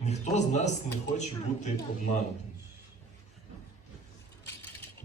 Ніхто з нас не хоче бути обманутим.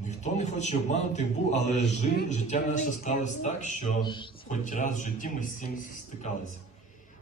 Ніхто не хоче обманутим був, але жи- життя наше сталося так, що хоч раз в житті ми з цим стикалися.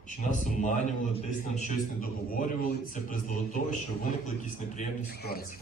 Що нас обманювали, десь нам щось не договорювали, це призвело до того, що виникли якісь неприємні ситуації.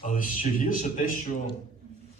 Але ще гірше те, що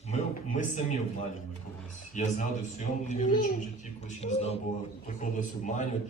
ми, ми самі обманюємо когось. Я згадую в своєму невіруючому житті, коли ще не знав, бо приходилось обманювати.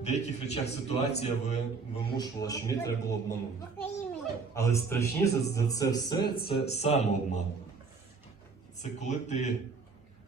В деяких речах ситуація вимушувала, що мені треба було обманути. Але страшніше за це все це самообман. Це коли ти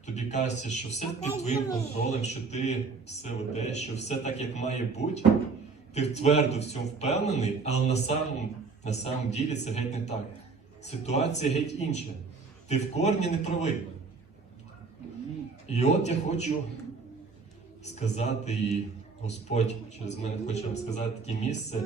тобі кажеться, що все під твоїм контролем, що ти все ведеш, що все так, як має бути. Ти твердо в цьому впевнений, але на самому, на самому ділі це геть не так. Ситуація геть інша. Ти в корні не правий. І от я хочу сказати, і Господь через мене хоче вам сказати таке місце,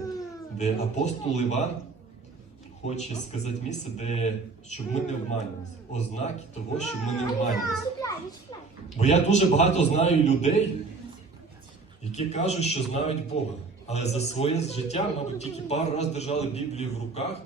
де апостол Іван хоче сказати місце, де щоб ми не обманювалися. Ознаки того, щоб ми не обманювалися. Бо я дуже багато знаю людей, які кажуть, що знають Бога. Але за своє життя, мабуть, тільки пару разів держали Біблію в руках.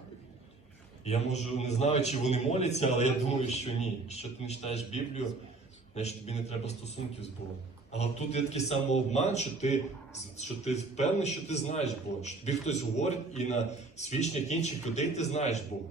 Я можу не знаю, чи вони моляться, але я думаю, що ні. Якщо ти не читаєш Біблію, значить тобі не треба стосунків з Богом. Але тут є такий самообман, що ти, що ти впевнений, що ти знаєш Бога, що тобі хтось говорить, і на свідченнях інших людей ти знаєш Бога.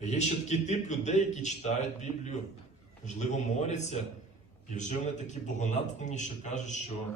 Є ще такий тип людей, які читають Біблію, можливо, моляться, і вже вони такі богонатхнені, що кажуть, що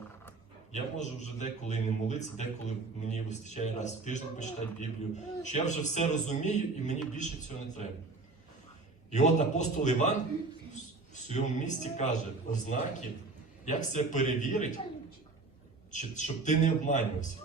я можу вже деколи не молитися, деколи мені вистачає раз в тиждень почитати Біблію, що я вже все розумію і мені більше цього не треба. І от апостол Іван в своєму місті каже ознаки, як себе перевірить, щоб ти не обманювався.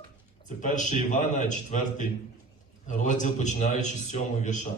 Це 1 Івана, 4 розділ, починаючи з 7 вірша.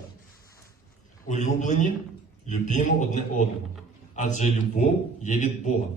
Улюблені, любімо одне одного, адже любов є від Бога.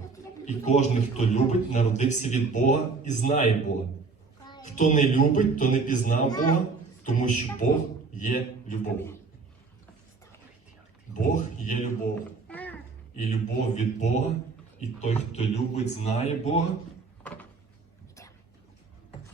І кожен, хто любить, народився від Бога і знає Бога. Хто не любить, то не пізнав Бога, тому що Бог є любов. Бог є любов. І любов від Бога, і той, хто любить, знає Бога,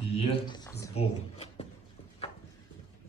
і є з Богом.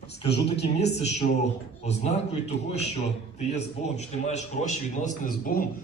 Скажу таке місце, що ознакою того, що ти є з Богом, що ти маєш хороші відносини з Богом,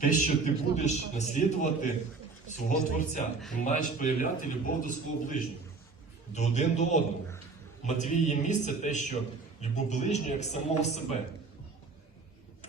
те, що ти будеш наслідувати свого Творця, ти маєш проявляти любов до свого ближнього, до один до одного. В Матвії є місце те, що любов ближнього як самого себе.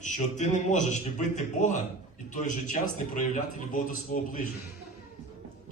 Що ти не можеш любити Бога і той же час не проявляти любов до свого ближнього.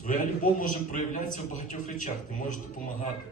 Твоя любов може проявлятися в багатьох речах, ти можеш допомагати.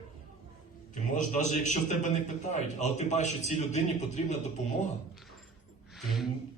Ти можеш, навіть якщо в тебе не питають, але ти бачиш, що цій людині потрібна допомога, ти,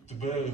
тебе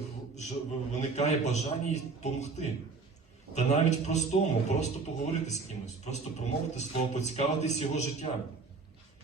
виникає бажання їй допомогти. Та навіть в простому, просто поговорити з кимось, просто промовити слово, поцікавитись його життям.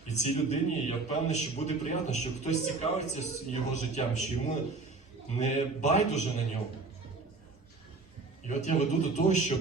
І цій людині я впевнений, що буде приємно, що хтось цікавиться його життям, що йому не байдуже на нього. І от я веду до того, щоб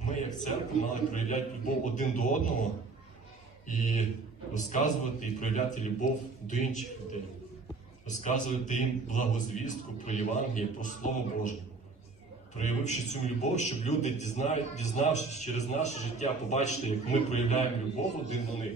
ми, як церква, мали проявляти любов один до одного і розказувати і проявляти любов до інших людей, розказувати їм благозвістку про Євангеліє, про Слово Боже. Проявивши цю любов, щоб люди, дізнавшись через наше життя, побачити, як ми проявляємо любов один до них,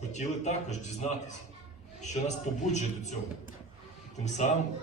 хотіли також дізнатися, що нас побуджує до цього, тим самим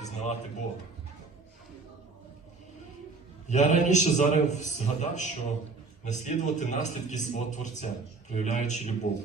пізнавати Бога. Я раніше зараз згадав, що наслідувати наслідки свого Творця, проявляючи любов.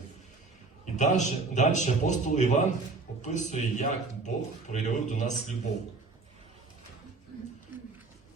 І далі, апостол Іван описує, як Бог проявив до нас любов.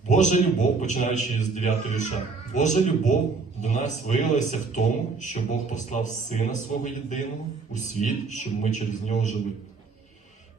Божа любов, починаючи з 9 вірша, Божа любов до нас виявилася в тому, що Бог послав Сина свого єдиного у світ, щоб ми через нього жили.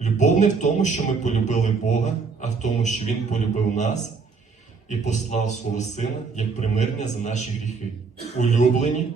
Любов не в тому, що ми полюбили Бога, а в тому, що Він полюбив нас і послав свого Сина як примирення за наші гріхи. Улюблені,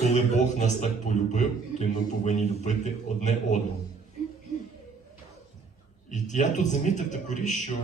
коли Бог нас так полюбив, то ми повинні любити одне одного. І я тут замітив таку річ, що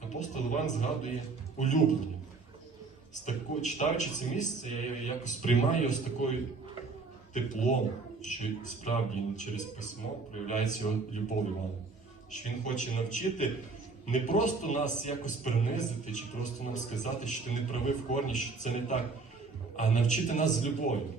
апостол Іван згадує улюблені. З тако, читаючи це місце, я якось сприймаю його з такою теплом, що справді через письмо проявляється його любов Івана. Що він хоче навчити не просто нас якось принизити, чи просто нам сказати, що ти не правий в корні, що це не так, а навчити нас з любов'ю.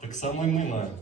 Так само і ми маємо.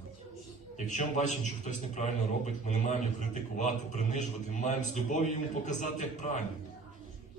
Якщо ми бачимо, що хтось неправильно робить, ми не маємо його критикувати, принижувати, ми маємо з любов'ю йому показати, як правильно,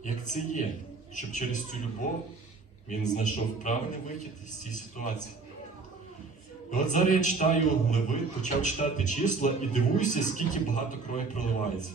як це є, щоб через цю любов він знайшов правильний вихід з цієї ситуації. І от зараз я читаю Левит, почав читати числа і дивуюся, скільки багато крові проливається.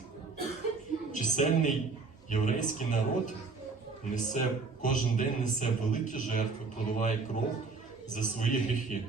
Чисельний єврейський народ несе кожен день несе великі жертви, проливає кров за свої гріхи.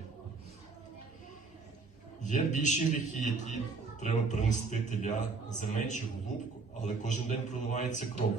Є більші гріхи, які треба принести теля за меншу голубку, але кожен день проливається кров.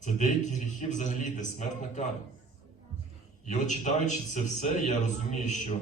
За деякі гріхи взагалі йде смертна кара. І от читаючи це все, я розумію, що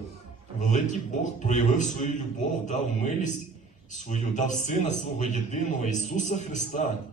великий Бог проявив свою любов, дав милість свою, дав Сина свого єдиного Ісуса Христа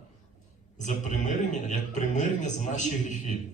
за примирення, як примирення за наші гріхи.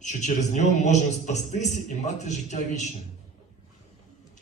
Що через нього можна спастися і мати життя вічне.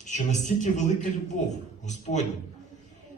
Що настільки велика любов Господня.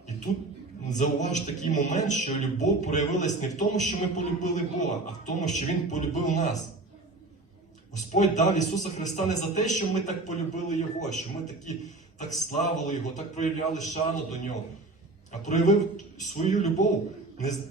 І тут зауваж такий момент, що любов проявилась не в тому, що ми полюбили Бога, а в тому, що Він полюбив нас. Господь дав Ісуса Христа не за те, що ми так полюбили Його, що ми такі, так славили Його, так проявляли шану до Нього, а проявив свою любов,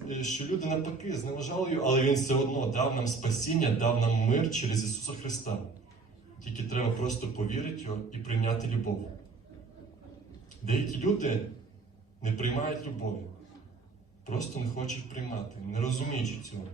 е, що люди навпаки зневажали його, але Він все одно дав нам спасіння, дав нам мир через Ісуса Христа. Тільки треба просто повірити його і прийняти любов. Деякі люди не приймають любові, просто не хочуть приймати, не розуміючи цього.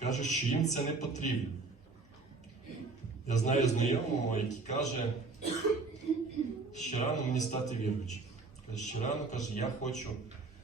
Кажуть, що їм це не потрібно. Я знаю знайомого, який каже, ще рано мені стати віруючим. Каже, ще рано каже, я хочу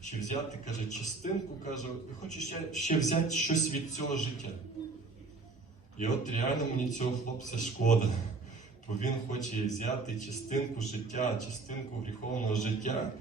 ще взяти, каже, частинку, каже, я хочу ще, ще взяти щось від цього життя. І от реально мені цього хлопця шкода. Бо він хоче взяти частинку життя, частинку гріховного життя,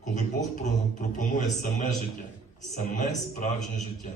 коли Бог пропонує саме життя, саме справжнє життя.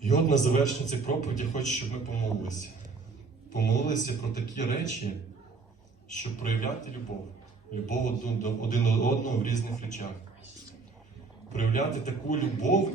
І от на завершення цієї проповіді хочу, щоб ми помолилися. Помолилися про такі речі, щоб проявляти любов. Любов один до, одного в різних речах. Проявляти таку любов,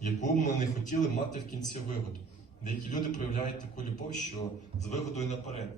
яку ми не хотіли мати в кінці вигоду. Деякі люди проявляють таку любов, що з вигодою наперед.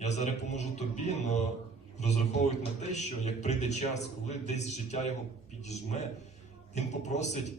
Я зараз поможу тобі, але розраховують на те, що як прийде час, коли десь життя його підіжме, він попросить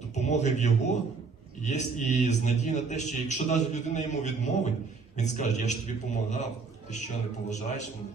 допомоги в його, є і з надії на те, що якщо навіть людина йому відмовить, він скаже, я ж тобі допомагав, ти що не поважаєш мене.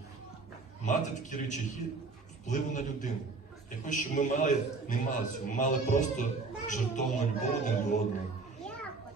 Мати такі речахи впливу на людину. Я хочу, щоб ми мали, не мали цього, ми мали просто жертовну любов один до одного.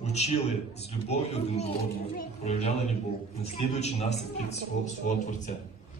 Учили з любов'ю один до одного, проявляли любов, наслідуючи наслідки свого, свого Творця.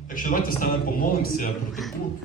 Так що давайте станемо помолимося про таку